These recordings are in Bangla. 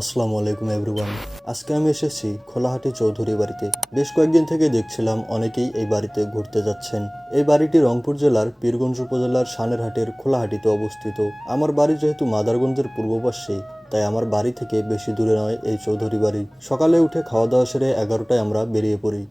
আসসালামু আলাইকুম এভরিওয়ান আজকে আমি এসেছি খোলাহাটি চৌধুরী বাড়িতে। বেশ কয়েকদিন থেকে দেখছিলাম অনেকেই এই বাড়িতে ঘুরতে যাচ্ছেন। এই বাড়িটি রংপুর জেলার পীরগঞ্জ উপজেলার সানেরহাটের খোলাহাটিতে অবস্থিত। আমার বাড়ি যেহেতু মাদারগঞ্জের পূর্ব পাশে তাই আমার বাড়ি থেকে বেশি দূরে নয় এই চৌধুরী বাড়ি। সকালে উঠে খাওয়া দাওয়া সেরে এগারোটায় আমরা বেরিয়ে পড়ি।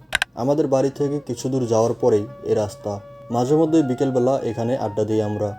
আমাদের বাড়ি থেকে কিছু দূর যাওয়ার পরেই এ রাস্তা। মাঝে মধ্যে বিকেলবেলা এখানে আড্ডা দিই আমরা।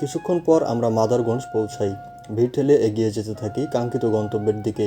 কিছুক্ষণ পর আমরা মাদারগঞ্জ পৌঁছাই। ভিড় ঠেলে এগিয়ে যেতে থাকি কাঙ্ক্ষিত গন্তব্যের দিকে।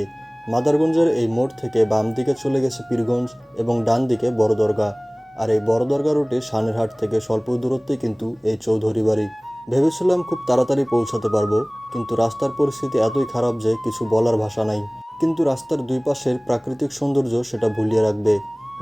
মাদারগঞ্জের এই মোড় থেকে বাম দিকে চলে গেছে পীরগঞ্জ এবং ডান দিকে বড় দরগা। আর এই বড় দরগা রুটে সানেরহাট থেকে স্বল্প দূরত্বে কিন্তু এই চৌধুরী বাড়ি। ভেবেছিলাম খুব তাড়াতাড়ি পৌঁছাতে পারব, কিন্তু রাস্তার পরিস্থিতি এতই খারাপ যে কিছু বলার ভাষা নাই। কিন্তু রাস্তার দুই পাশের প্রাকৃতিক সৌন্দর্য সেটা ভুলিয়ে রাখবে।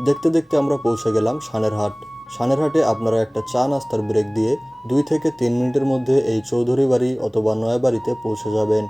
দেখতে দেখতে আমরা পৌঁছে গেলাম সানেরহাট সানেরহাটে আপনারা একটা চা নাস্তার ব্রেক দিয়ে দুই থেকে তিন মিনিটের মধ্যে এই চৌধুরী বাড়ি অথবা নয়া বাড়িতে পৌঁছে যাবেন।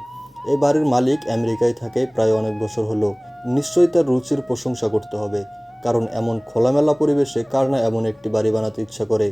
এই বাড়ির মালিক আমেরিকায় থাকে প্রায় অনেক বছর হলো। নিশ্চয়ই তার রুচির প্রশংসা করতে হবে, কারণ এমন খোলামেলা পরিবেশে কার না এমন একটি বাড়ি বানাতে ইচ্ছা করে।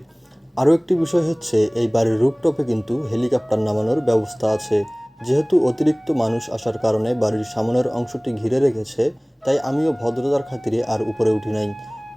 আরও একটি বিষয় হচ্ছে, এই বাড়ির রুপটপে কিন্তু হেলিকপ্টার নামানোর ব্যবস্থা আছে। যেহেতু অতিরিক্ত মানুষ আসার কারণে বাড়ির সামনের অংশটি ঘিরে রেখেছে, তাই আমিও ভদ্রতার খাতিরে আর উপরে উঠি নাই।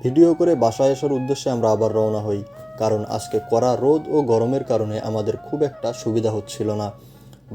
ভিডিও করে বাসায় আসার উদ্দেশ্যে আমরা আবার রওনা হই, কারণ আজকে কড়া রোদ ও গরমের কারণে আমাদের খুব একটা সুবিধা হচ্ছিল না।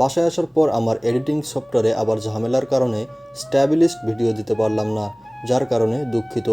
বাসায় আসার পর আমার এডিটিং সফটওয়্যারে আবার ঝামেলার কারণে স্ট্যাবিলিস্ট ভিডিও দিতে পারলাম না, যার কারণে দুঃখিত।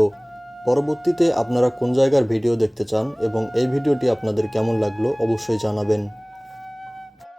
পরবর্তীতে আপনারা কোন জায়গার ভিডিও দেখতে চান এবং এই ভিডিওটি আপনাদের কেমন লাগল অবশ্যই জানাবেন।